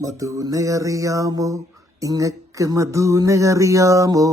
മധുനെ അറിയാമോ ഇങ്ങക്ക് മധുനെ അറിയാമോ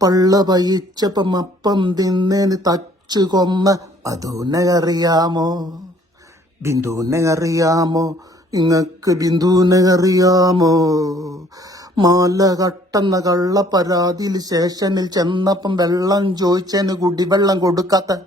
പള്ള പയിച്ചപ്പം അപ്പം തിന്നേന് തച്ചു കൊന്ന മധുനെ അറിയാമോ ബിന്ദുവിനെ അറിയാമോ ഇങ്ങക്ക് ബിന്ദുവിനെ അറിയാമോ മാല കട്ടെന്ന കള്ള പരാതിയിൽ ശേഷനിൽ ചെന്നപ്പം വെള്ളം ചോദിച്ചതിന് കുടിവെള്ളം കൊടുക്കാത്ത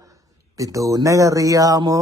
ബിന്ദുവിനെ അറിയാമോ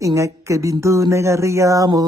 ഇങ്ങക്ക് ബിന്ദുവിനെ അറിയാമോ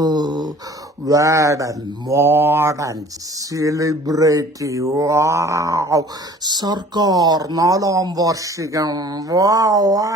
വേടൻ മോഡൻ സെലിബ്രിറ്റി വാവ് സർക്കാർ നാലാം വാർഷികം. വാവ്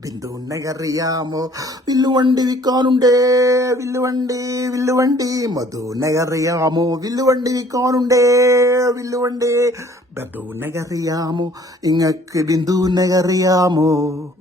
ബിന്ദു ഉണ്ണകറിയാമോ വില്ലുവണ്ടി വിൽക്കാനുണ്ടേ? വില്ലുവണ്ടി വില്ലുവണ്ടി. മധു ഉണ്ണകറിയാമോ വില്ലുവണ്ടി വിൽക്കാനുണ്ടേ? വില്ലുവണ്ടി. ബന്ധുവിനെ അറിയാമോ ഇങ്ങക്ക് ബിന്ദുവിനെ അറിയാമോ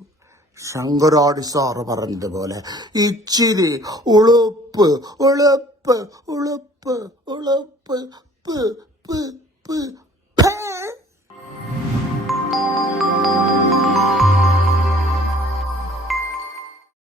ശങ്കരാടി സാറ് പറഞ്ഞതുപോലെ ഇച്ചിരി ഉളുപ്പ് ഉളുപ്പ് ഉളുപ്പ് ഉളുപ്പ് പ് പ് പ്